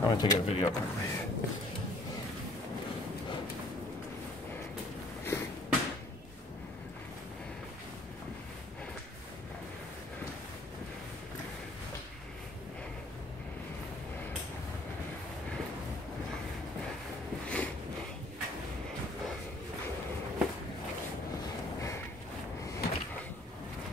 I'm gonna take a video.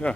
Yeah.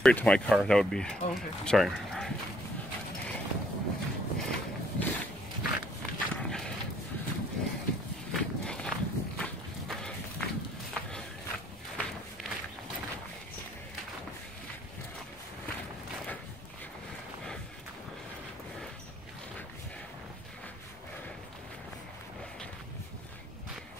Straight to my car, that would be. Oh, okay. Sorry.